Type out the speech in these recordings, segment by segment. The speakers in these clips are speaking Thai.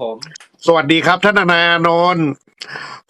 ผม สวัสดีครับท่านทนายอานนท์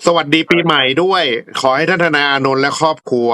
สวัสดีปีใหม่ด้วย ขอให้ท่านทนายอานนท์และครอบครัว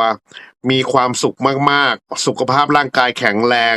มีความสุขมากๆ สุขภาพร่างกายแข็งแรง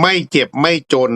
ไม่เจ็บไม่จน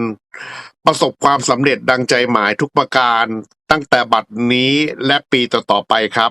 ประสบความสำเร็จดังใจหมายทุกประการ ตั้งแต่บัดนี้และปีต่อๆไปครับ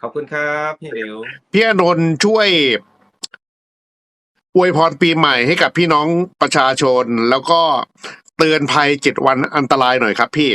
ขอบคุณครับพี่หลิวพี่อานนท์ช่วย อวยพรปีใหม่ให้กับพี่น้องประชาชน แล้วก็ เตือนภัยเจ็ดวันอันตรายหน่อยครับพี่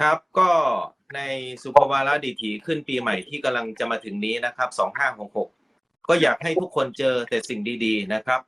ครับก็ในสุภวาระดิถีขึ้นปีใหม่ที่กำลังจะมาถึงนี้นะครับสองห้าหกหกก็อยากให้ทุกคนเจอแต่สิ่งดีๆนะครับ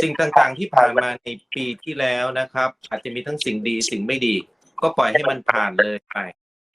สิ่งต่างๆที่ผ่านมาในปีที่แล้วนะครับ อาจจะมีทั้งสิ่งดีสิ่งไม่ดี ก็ปล่อยให้มันผ่านเลยไป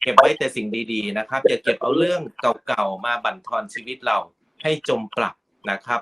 เก็บไว้แต่สิ่งดีๆนะครับอย่าเก็บเอาเรื่องเก่าๆมาบั่นทอนชีวิตเราให้จมปลักนะครับ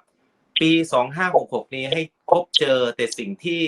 ปี 2566 นี้ให้พบเจอแต่สิ่งที่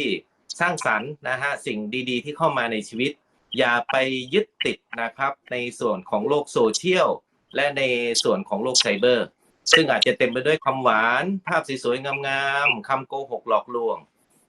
สร้างสรรค์นะฮะสิ่งดีๆ ที่เข้ามาในชีวิต อย่าไปยึดติดนะครับ ในส่วนของโลกโซเชียลและในส่วนของโลกไซเบอร์ ซึ่งอาจจะเต็มไปด้วยคำหวาน ภาพสวยๆงามๆคำโกหกหลอกลวง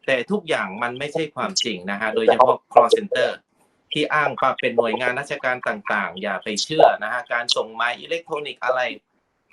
แต่ทุกอย่างมันไม่ใช่ความจริงนะฮะโดยเฉพาะ call center ที่อ้างว่าเป็นหน่วยงานราชการต่างๆ อย่าไปเชื่อนะฮะการส่งไม้อิเล็กทรอนิกส์อะไร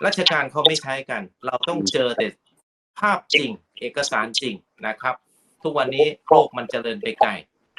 ราชการเขาไม่ใช้กัน เราต้องเจอแต่ภาพจริง เอกสารจริงนะครับ ทุกวันนี้โลกมันเจริญไปไกล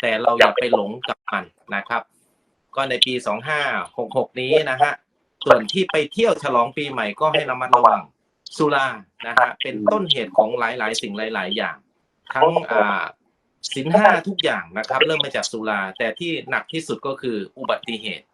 แต่เราอย่าไปหลงกับมันนะครับ ก็ในปี 2566 นี้นะฮะส่วนที่ไปเที่ยวฉลองปีใหม่ก็ให้ระมัดระวังสุรานะฮะเป็นต้นเหตุของหลาย ๆ สิ่งหลาย ๆ อย่าง ทั้งอ่าสินห้าทุกอย่างนะครับ เริ่มมาจากสุรา แต่ที่หนักที่สุดก็คืออุบัติเหตุ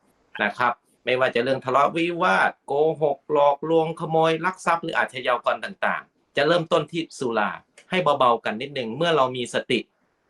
นะครับ ไม่ว่าจะเรื่องทะเลาะวิวาท โกหกหลอกลวงขโมยลักทรัพย์หรืออาชญากรต่างๆ จะเริ่มต้นที่สุราให้เบาๆกันนิดหนึ่งเมื่อเรามีสติ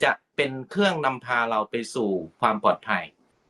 จะเป็นเครื่องนำพาเราไปสู่ความปลอดภัย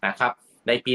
นะครับ ในปี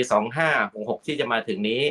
2566 ที่จะมาถึงนี้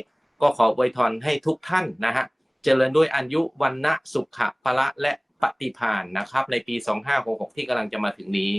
ก็ขออวยพรให้ทุกท่านนะฮะเจริญด้วยอายุวันนะสุขะพละและปฏิภาณนะครับ ในปี 2566 ที่กำลังจะมาถึงนี้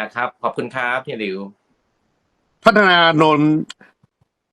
นะครับ ขอบคุณครับพี่หลิว พัฒนานน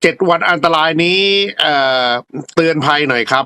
เจ็ดวันอันตรายนี้เอ่อเตือนภัยหน่อยครับ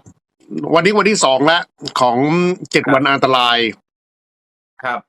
วันนี้วันที่สองแล้วของเจ็ดวันอันตราย ครับ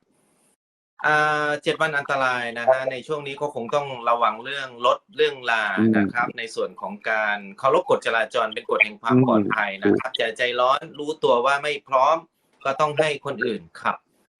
อ่าเจ็ดวันอันตรายนะฮะในช่วงนี้ก็คงต้องระวังเรื่องรถเรื่องลาอืมนะครับ ในส่วนของการเคารพกฎจราจรเป็นกฎแห่งความอืมปลอดภัยนะครับอย่าใจร้อนรู้ตัวว่าไม่พร้อมก็ต้องให้คนอื่นขับ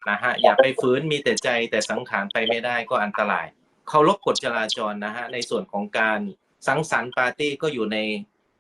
นะฮะอย่าไปฝืนมีแต่ใจแต่สังขารไปไม่ได้ก็อันตรายเคารพกฎจราจรนะฮะในส่วนของการสังสรรค์ปาร์ตี้ก็อยู่ใน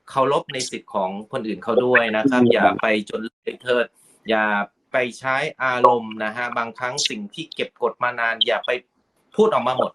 เคารพในสิทธิ์ของคนอื่นเขาด้วยนะครับ อย่าไปจนเลยเถิด อย่าไปใช้อารมณ์นะฮะบางครั้งสิ่งที่เก็บกดมานาน อย่าไปพูดออกมาหมด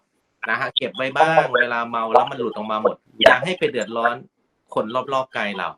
นะฮะเก็บไว้บ้างเวลาเมาแล้วมันหลุดออกมาหมด อย่าให้ไปเดือดร้อนคนรอบๆกายเรา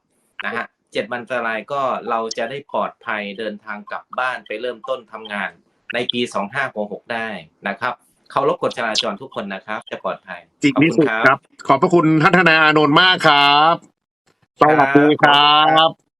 นะฮะเจ็ดวันอันตรายก็เราจะได้ปลอดภัยเดินทางกลับบ้านไปเริ่มต้นทำงาน ในปีสองห้าหกได้นะครับเคารพกฎจราจรทุกคนนะครับ จะปลอดภัยจริงขอบที่คุณสุดครับครับ ขอบพระคุณท่านทนายอานนท์มากครับ สวัสดีครับ